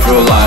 of your life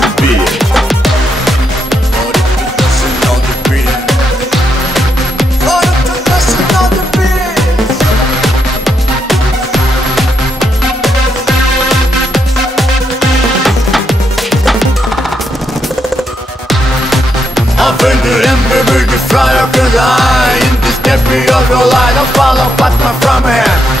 Offender, the burger, fry, or fry In this debris of your light, I'll follow, but from here.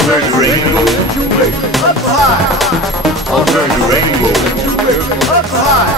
I'll under the rainbow, up high. I'll Under the rainbow, up high.